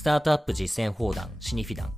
スタートアップ実践砲弾シニフィダン。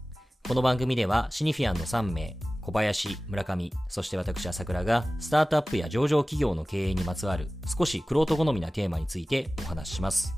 この番組ではシニフィアンの3名、小林、村上、そして私朝倉がスタートアップや上場企業の経営にまつわる少しクロート好みなテーマについてお話しします。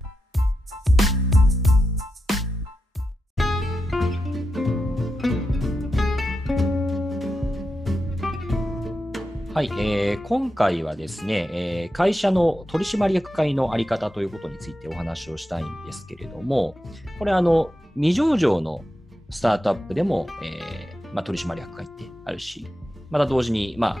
はい、えー、今回はですね、えー、会社の取締役会のあり方ということについてお話をしたいんですけれども、これあの、未上場のスタートアップでも、えーまあ、取締役会ってあるし、また同時に、まあ、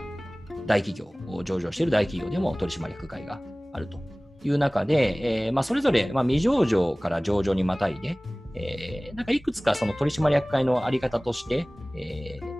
大企業、上場している大企業でも取締役会があるという中で、えーまあ、それぞれ、まあ、未上場から上場にまたいで、えー、なんかいくつかその取締役会のあり方として、えー、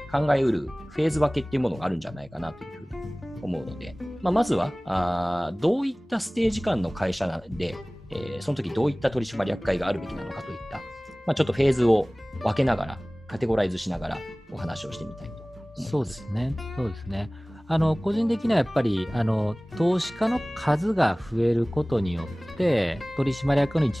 考えうるフェーズ分けっていうものがあるんじゃないかなというふうに思うので、まあ、まずはあどういったステージ間の会社で、えー、その時どういった取締役会があるべきなのかといった、まあ、ちょっとフェーズを分けながら、カテゴライズしながらお話をしてみたいとそうですね。そうですね。あの個人的にはやっぱりあの投資家の数が増えることによって取締役の位置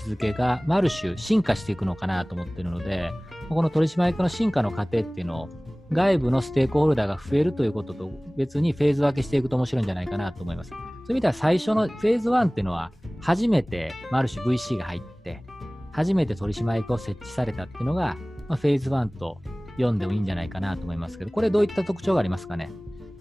づけが、まあ、ある種進化していくのかなと思っているのでこの取締役の進化の過程っていうのを外部のステークホルダーが増えるということと別にフェーズ分けしていくと面白いんじゃないかなと思います。そういう意味では最初のフェーズ1っていうのは初めて、まあ、ある種 VC が入って初めて取締役を設置されたっていうのが、まあ、フェーズ1と読んでもいいんじゃないかなと思いますけどこれどういった特徴がありますかね？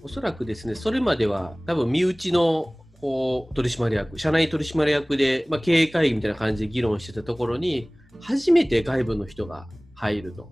おそらくですねそれまでは多分身内のこう取締役社内取締役で、まあ、経営会議みたいな感じで議論してたところに初めて外部の人が入ると。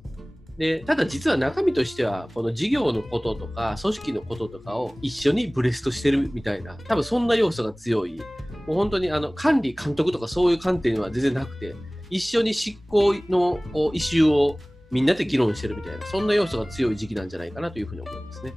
でただ実は中身としてはこの事業のこととか組織のこととかを一緒にブレストしてるみたいな多分そんな要素が強いもう本当にあの管理監督とかそういう観点は全然なくて一緒に執行のこうイシューをみんなで議論してるみたいなそんな要素が強い時期なんじゃないかなというふうに思いますね。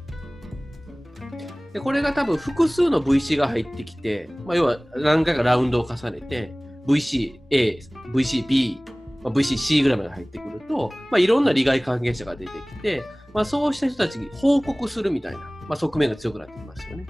でこれが多分複数の VC が入ってきて、まあ、要は何回かラウンドを重ねて VCA、VCB、まあ、VCC ぐらいまで入ってくると、まあ、いろんな利害関係者が出てきて、まあ、そうした人たちに報告するみたいな、まあ、側面が強くなってきますよね。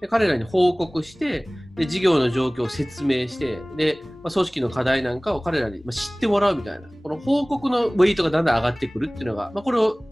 で彼らに報告してで、事業の状況を説明して、でまあ、組織の課題なんかを彼らに知ってもらうみたいな、この報告のウェイトがだんだん上がってくるっていうのが、まあ、これを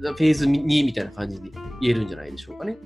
フェーズ2みたいな感じに言えるんじゃないでしょうかね。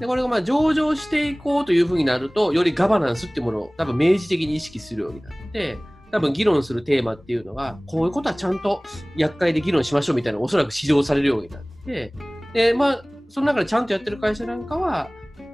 でこれがまあ上場していこうというふうになると、よりガバナンスっていうものを多分明示的に意識するようになって、多分議論するテーマっていうのが、こういうことはちゃんと厄介で議論しましょうみたいなおそらく指導されるようになって、で、まあ、その中でちゃんとやってる会社なんかは、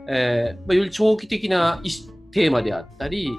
えーまあ、より長期的なテーマであったり、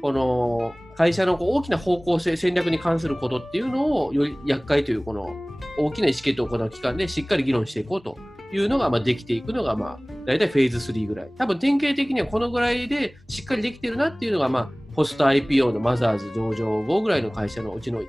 この会社のこう大きな方向性、戦略に関することっていうのを、より厄介というこの大きな意思決定を行う機関でしっかり議論していこうというのが、まあ、できていくのが、まあ、大体フェーズ3ぐらい。多分典型的にはこのぐらいでしっかりできてるなっていうのが、まあ、ポスト IPO のマザーズ上場後ぐらいの会社のうちの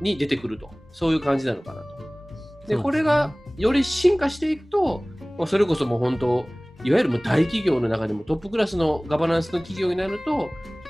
に出てくると、そういう感じなのかなと。で、これがより進化していくと、それこそもう本当、いわゆる大企業の中でもトップクラスのガバナンスの企業になると、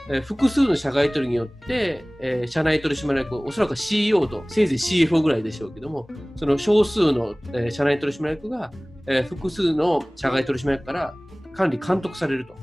えー、複数の社外取りによって、えー、社内取締役、おそらく CEO とせいぜい CFO ぐらいでしょうけども、その少数の、えー、社内取締役が、えー、複数の社外取締役から管理、監督されると。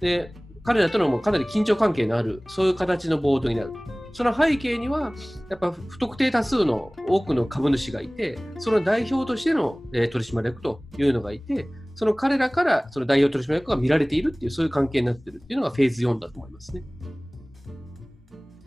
で彼らとのもかなり緊張関係のある、そういう形のボードになる。その背景には、やっぱ不特定多数の多くの株主がいて、その代表としての、え、取締役というのがいて、その彼らからその代表取締役が見られているっていう、そういう関係になっているっていうのがフェーズ4だと思いますね。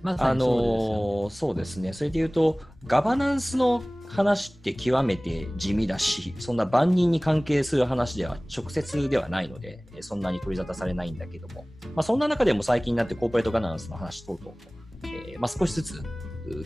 まあのそうですね、それでいうと、ガバナンスの話って極めて地味だし、そんな万人に関係する話では直接ではないので、そんなに取り沙汰されないんだけども、まあ、そんな中でも最近になってコーポレートガバナンスの話等々、えー、まあ、少しずつ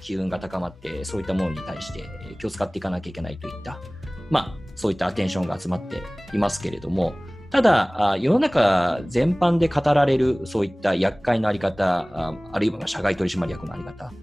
機運が高まって、そういったものに対して気を使っていかなきゃいけないといった、まあ、そういったアテンションが集まっていますけれども、ただ、世の中全般で語られるそういった厄介のあり方、あるいは社外取締役のあり方、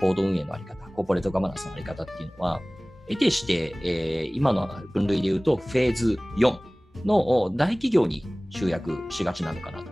ボード運営のあり方、コーポレートガバナンスのあり方っていうのは、得てして、えー、今の分類で言うと、フェーズ4の大企業に集約しがちなのかなと。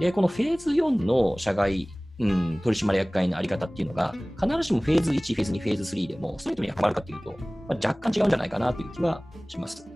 で、このフェーズ4の社外、うん、取締役会のあり方っていうのが、必ずしもフェーズ1、フェーズ2、フェーズ3でも、それとに関わるかっていうと、まあ、若干違うんじゃないかなという気はします。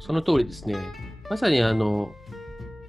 その通りですね。まさにあの、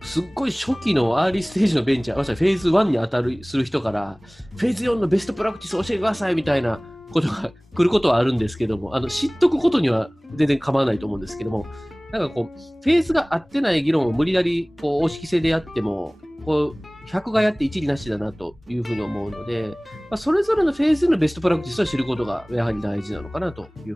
すっごい初期のアーリーステージのベンチャー、まさにフェーズ1に当たるする人から、フェーズ4のベストプラクティス教えてくださいみたいなことが来ることはあるんですけども、あの知っとくことには全然構わないと思うんですけども、なんかこう、フェーズが合ってない議論を無理やりこう公式性でやっても、こう100がやって一理なしだなというふうに思うので、まあ、それぞれのフェーズのベストプラクティスを知ることがやはり大事なのかなという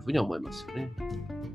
ふうに思いますよね。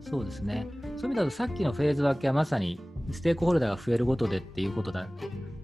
そうですね。そういう意味だとさっきのフェーズ分けはまさにステークホルダーが増えることでっていうことだ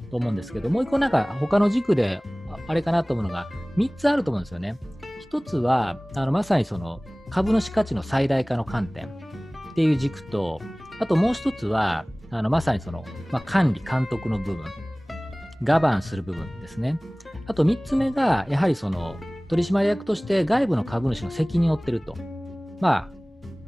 と思うんですけど、もう一個なんか他の軸であれかなと思うのが3つあると思うんですよね。1つはあのまさにその株主価値の最大化の観点っていう軸と、あともう1つはあのまさにその、まあ、管理、監督の部分、ガバンする部分ですね。あと3つ目が、やはりその取締役として外部の株主の責任を負ってると。まあ、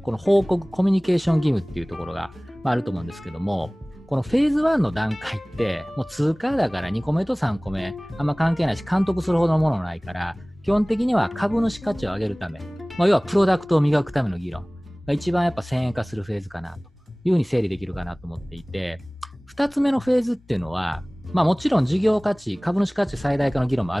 この報告、コミュニケーション義務っていうところがまあ、ると思うんですけども、このフェーズ1の段階って、もう通貨だから2個目と3個目、あんま関係ないし、監督するほどのものないから、基本的には株主価値を上げるため、まあ、要はプロダクトを磨くための議論が一番やっぱ先鋭化するフェーズかなというふうに整理できるかなと思っていて、2つ目のフェーズっていうのは、まあ、もちろん事業価値、株主価値最大化の議論もあ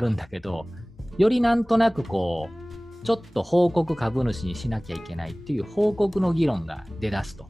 るんだけど、よりなんとなくこう、ちょっと報告株主にしなきゃいけないっていう報告の議論が出だすと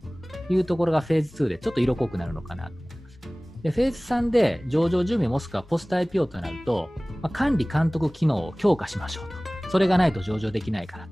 いうところがフェーズ2でちょっと色濃くなるのかなと思います。で、フェーズ3で上場準備もしくはポスト IPO となると、まあ、管理監督機能を強化しましょうと。それがないと上場できないから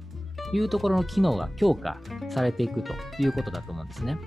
というところの機能が強化されていくということだと思うんですね。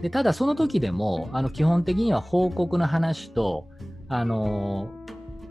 でただその時でもあの基本的には報告の話と、あの、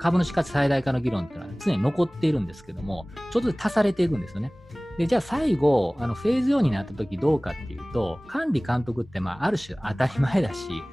株主価値最大化の議論っていうのは常に残っているんですけども、ちょっとずつ足されていくんですよね。で、じゃあ最後、あのフェーズ4になった時どうかっていうと、管理監督って、まあ、ある種当たり前だし、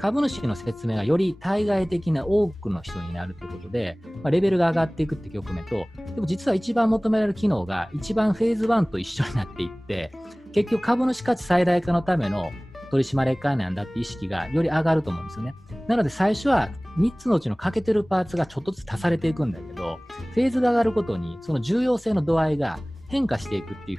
株主の説明がより対外的な多くの人になるということで、まあ、レベルが上がっていくって局面と、でも実は一番求められる機能が一番フェーズ1と一緒になっていって、結局株主価値最大化のための取締役会なんだって意識がより上がると思うんですよね。なので最初は3つのうちの欠けてるパーツがちょっとずつ足されていくんだけど、フェーズが上がることにその重要性の度合いが変化していくっていう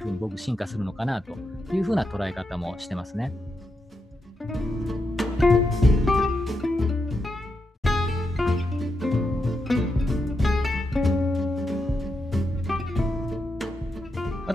ふうに僕進化するのかなというふうな捉え方もしてますね。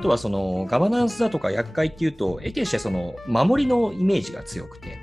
とはそのガバナンスだとか厄介っていうと、得てしてその守りのイメージが強くて、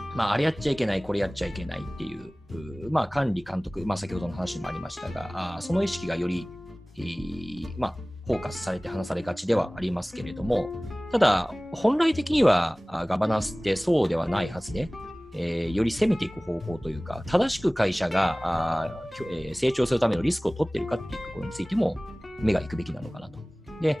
まあ、あれやっちゃいけない、これやっちゃいけないっていう、まあ、管理、監督、まあ、先ほどの話もありましたが、あその意識がより、えー、まあ、フォーカスされて話されがちではありますけれども、ただ、本来的にはガバナンスってそうではないはずで、えー、より攻めていく方向というか、正しく会社があ、えー、成長するためのリスクを取ってるかっていうところについても目が行くべきなのかなと。で、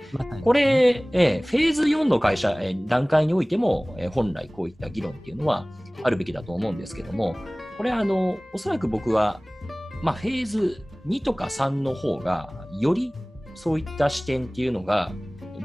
これ、えー、フェーズ4の会社、えー、段階においても、えー、本来こういった議論っていうのはあるべきだと思うんですけども、これあの、おそらく僕は、まあ、フェーズ2とか3の方が、よりそういった視点っていうのが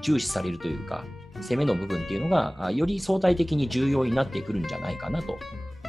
重視されるというか、攻めの部分っていうのが、より相対的に重要になってくるんじゃないかなと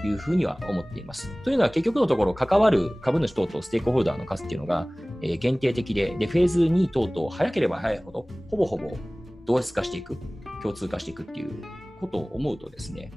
いうふうには思っています。というのは結局のところ、関わる株主等々ステークホルダーの数っていうのが、え、限定的で、で、フェーズ2等々、早ければ早いほど、ほぼほぼ同質化していく、共通化していくっていうことを思うとですね、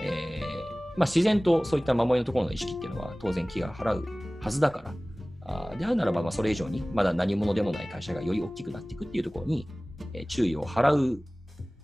えーまあ、自然とそういった守りのところの意識っていうのは当然気が払うはずだから、あであるならば、まあ、それ以上にまだ何者でもない会社がより大きくなっていくっていうところに、え、注意を払う、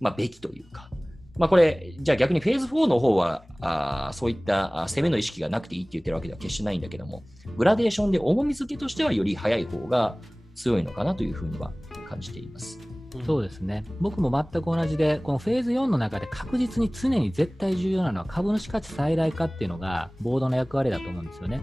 まあ、べきというか、まあ、これ、じゃあ逆にフェーズ4の方は、あそういった攻めの意識がなくていいって言ってるわけでは決してないんだけども、グラデーションで重み付けとしてはより早い方が強いのかなというふうには感じています。そうですね。僕も全く同じで、このフェーズ4の中で確実に常に絶対重要なのは株主価値最大化っていうのがボードの役割だと思うんですよね。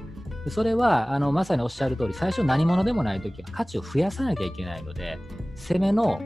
それはあのまさにおっしゃる通り、最初何者でもないときは価値を増やさなきゃいけないので、攻めの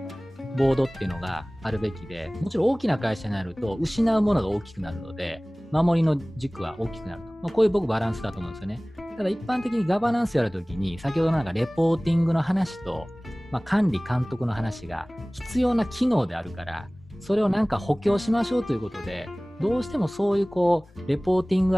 ボードっていうのがあるべきで、もちろん大きな会社になると失うものが大きくなるので、守りの軸は大きくなると。まあ、こういう僕バランスだと思うんですよね。ただ一般的にガバナンスやるときに、先ほどなんかレポーティングの話と、まあ、管理監督の話が必要な機能であるから、それをなんか補強しましょうということで、どうしてもそういうこう、レポーティング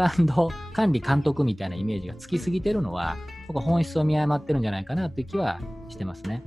管理監督みたいなイメージがつきすぎてるのは、僕は本質を見誤ってるんじゃないかなという気はしてますね。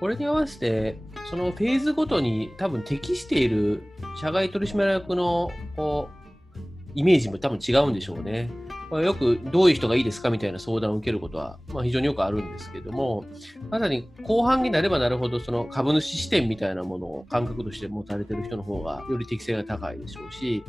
これに合わせて、そのフェーズごとに多分適している社外取締役のこうイメージも多分違うんでしょうね。まあ、よくどういう人がいいですかみたいな相談を受けることは、まあ、非常によくあるんですけども、まさに後半になればなるほど、その株主視点みたいなものを感覚として持たれてる人の方がより適性が高いでしょうし、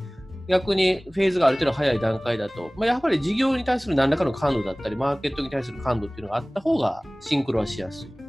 逆にフェーズがある程度早い段階だと、まあ、やっぱり事業に対する何らかの感度だったり、マーケットに対する感度っていうのがあった方がシンクロはしやすい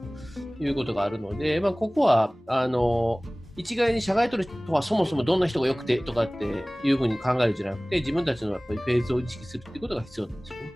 いうことがあるので、まあ、ここは、あの、一概に社外取りとはそもそもどんな人が良くてとかっていうふうに考えるんじゃなくて、自分たちのやっぱりフェーズを意識するっていうことが必要なんですよね。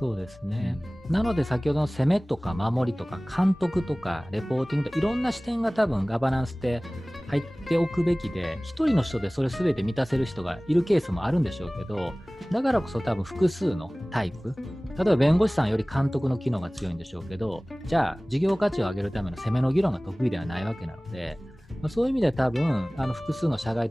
そうですね。なので先ほどの攻めとか守りとか監督とかレポーティングといろんな視点が多分ガバナンスって入っておくべきで1人の人でそれ全て満たせる人がいるケースもあるんでしょうけどだからこそ多分複数のタイプ例えば弁護士さんより監督の機能が強いんでしょうけどじゃあ事業価値を上げるための攻めの議論が得意ではないわけなのでま、そういう意味で多分あの複数の社外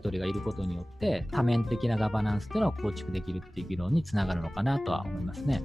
取りがいることによって多面的なガバナンスというのを構築できるっていう議論につながるのかなとは思いますね。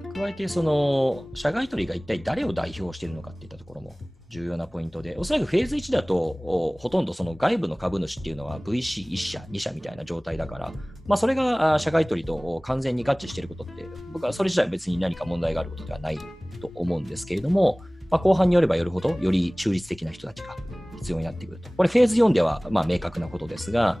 加えてその社外取りが一体誰を代表しているのかっていったところも重要なポイントで、おそらくフェーズ1だと、ほとんどその外部の株主っていうのは VC1 社、2社みたいな状態だから、まあ、それが社外取りと完全に合致していることって、僕はそれ自体は別に何か問題があることではないと思うんですけれども、まあ、後半によればよるほど、より中立的な人たちが必要になってくると。これ、フェーズ4ではま明確なことですが、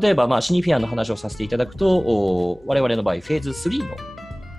例えばまあシニフィアンの話をさせていただくと、我々の場合、フェーズ3の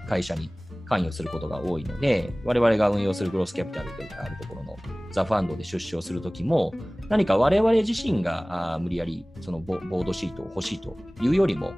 会社に関与することが多いので、我々が運用するグロスキャピタルであるところのザ・ファンドで出資をするときも、何か我々自身があ無理やりそのボードシートを欲しいというよりも、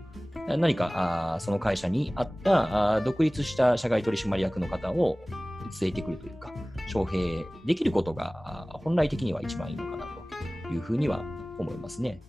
何かあその会社にあったあ独立した社外取締役の方を据えてくるというか、招聘できることが本来的には一番いいのかなというふうには思いますね。